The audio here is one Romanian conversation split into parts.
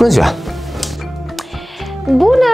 Bună ziua! Bună!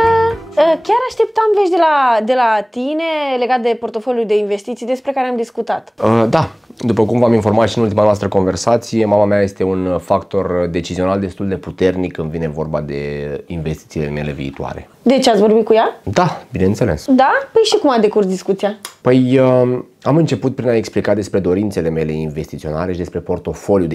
Uh, Chiar așteptam vești de la, de la tine legat de portofoliul de investiții despre care am discutat. Uh, da, după cum v-am informat și în ultima noastră conversație, mama mea este un factor decizional destul de puternic când vine vorba de investițiile mele viitoare. Deci ați vorbit cu ea? Da, bineînțeles. Da? Păi și cum a decurs discuția? Păi uh, am început prin a explica despre dorințele mele investiționare și despre portofoliul de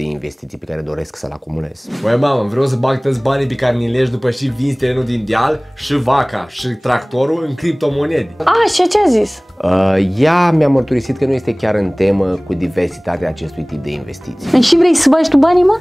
investiții pe care doresc să-l acumulez. Băi mamă, vreau să bag toți banii pe care ni legi după și vin terenul din deal, și vaca, și tractorul în criptomonede. A, și ce a zis? Uh, ea mi-a mărturisit că nu este chiar în temă cu diversitatea acestui tip de investiții. Păi Și vrei să bagi tu banii, mă?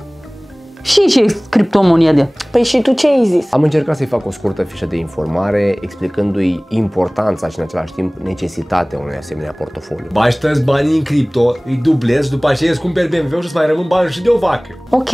Și ce criptomonede? Păi și tu ce ai zis? Am încercat să-i fac o scurtă fișă de informare, explicându-i importanța și în același timp necesitatea unui asemenea portofoliu. Bagi toți banii în cripto, îi dublezi, după aceea îți cumperi BMW și îți mai rămân bani și de o vacă. Ok,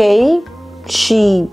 și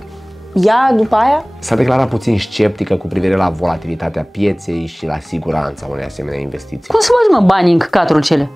ea după aia? S-a declarat puțin sceptică cu privire la volatilitatea pieței și la siguranța unei asemenea investiții. Cum să bagi, mă, banii în căcatul cele?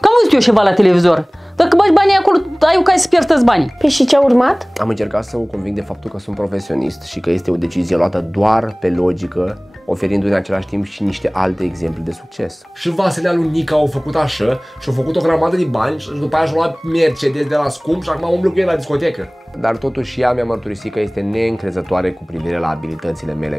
Că am văzut eu ceva la televizor. Dacă bagi banii acolo, ai ca să pierzi toți banii. Păi și ce a urmat? Am încercat să o conving de faptul că sunt profesionist și că este o decizie luată doar pe logică, oferindu-i în același timp și niște alte exemple de succes. Și Vasilea lui Nica au făcut așa și au făcut o grămadă de bani și după aia și-au luat Mercedes de la scump și acum umblă cu el la discotecă. Dar totuși ea mi-a mărturisit că este neîncrezătoare cu privire la abilitățile mele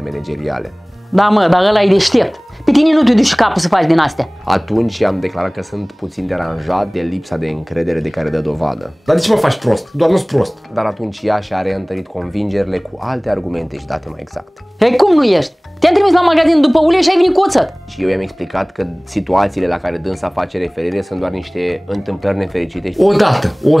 manageriale. Da, mă, dar ăla e deștept. Pe tine nu te duci capul să faci din astea. Atunci i-am declarat că sunt puțin deranjat de lipsa de încredere de care dă dovadă. Dar de ce mă faci prost? Doar nu-s prost. Dar atunci ea și-a reîntărit convingerile cu alte argumente și date mai exacte. Ei, cum nu ești? Te-am trimis la magazin după ulei și ai venit cu oțet. Și eu i-am explicat că situațiile la care dânsa face referire sunt doar niște întâmplări nefericite. O dată, o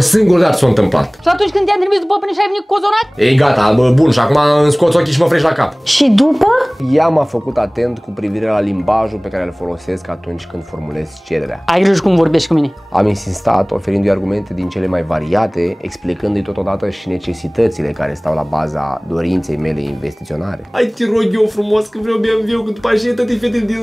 singură dată s-a întâmplat. Și atunci când te-am trimis după până și ai venit cu cozonat? Ei, gata, bă, bun, și acum îmi scoți ochii și mă frești la cap. Și după? Ea m-a făcut atent cu privire la limbajul pe care îl folosesc atunci când formulez cererea. Ai grijă cum vorbești cu mine. Am insistat, oferindu-i argumente din cele mai variate, explicându-i totodată și necesitățile care stau la baza dorinței mele investiționare. Hai, te rog eu frumos că vreau BMW, că după aceea toate fetele din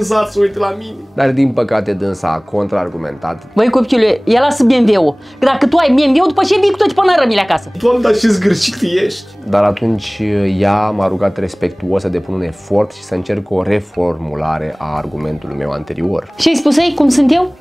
sat să uite la mine. Dar din păcate dânsa a contraargumentat Băi, copilule, ia lasă BMW-ul. Că dacă tu ai BMW, după ce vii cu toate pânărămile acasă. Doamne, dar ce zgârcit ești. Dar atunci ea m-a rugat respectuos să depun un efort și să încerc o reformulare a argumentului meu anterior. Și ai spus ei cum sunt eu?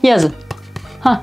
Ia zi. Ha,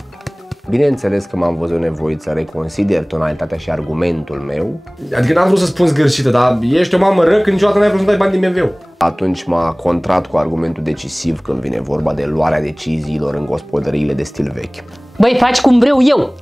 Bineînțeles că m-am văzut nevoit să reconsider tonalitatea și argumentul meu. Adică n-am vrut să spun zgârcită, dar ești o mamă rău când niciodată n-ai vrut să dai bani din BMW. Atunci m-a contrat cu argumentul decisiv când vine vorba de luarea deciziilor în gospodăriile de stil vechi. băi, faci cum vreau eu.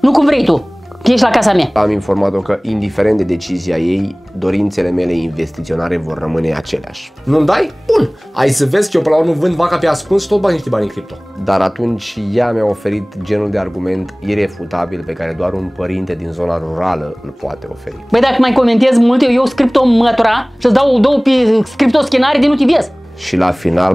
Nu cum vrei tu. Că Ești la casa mea. Am informat-o că, indiferent de decizia ei, dorințele mele investiționare vor rămâne aceleași. Nu-mi dai? Bun. Ai să vezi că eu până la urmă vând vaca pe ascuns și tot bani niște bani în cripto. Dar atunci ea mi-a oferit genul de argument irefutabil pe care doar un părinte din zona rurală îl poate oferi. Băi, dacă mai comentezi mult, eu, eu scripto mătura și îți dau două pe scripto scenari de nu te vezi. Și la final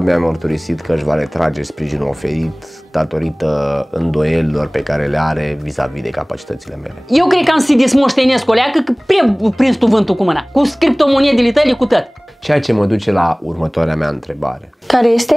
mi-a mărturisit că își va retrage sprijinul oferit datorită îndoielilor pe care le are vis-a-vis de capacitățile mele. Eu cred că am să desmoștenesc o leacă că prea prins tu vântul cu mâna. Cu scriptomonedele tale cu tot. Ceea ce mă duce la următoarea mea întrebare. Care este?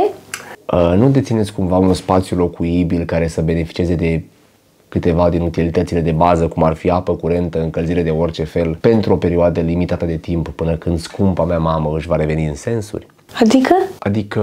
Uh, nu dețineți cumva un spațiu locuibil care să beneficieze de câteva din utilitățile de bază, cum ar fi apă curentă, încălzire de orice fel, pentru o perioadă limitată de timp până când scumpa mea mamă își va reveni în sensuri? Adică? Adică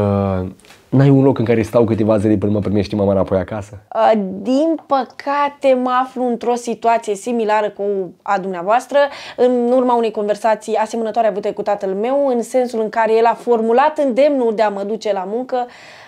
n-ai un loc în care stau câteva zile până mă primești mama înapoi acasă? Uh, Din păcate mă aflu într-o situație similară cu a dumneavoastră în urma unei conversații asemănătoare avute cu tatăl meu, în sensul în care el a formulat îndemnul de a mă duce la muncă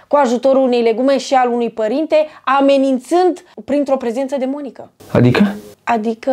cu ajutorul unei legume și al unui părinte, amenințând printr-o prezență demonică. Adică? Adică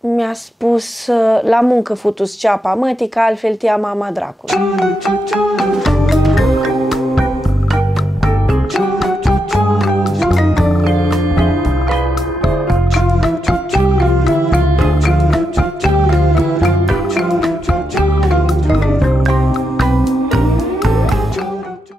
mi-a spus uh, la muncă futus ceapa mătii, că altfel te ia mama dracului.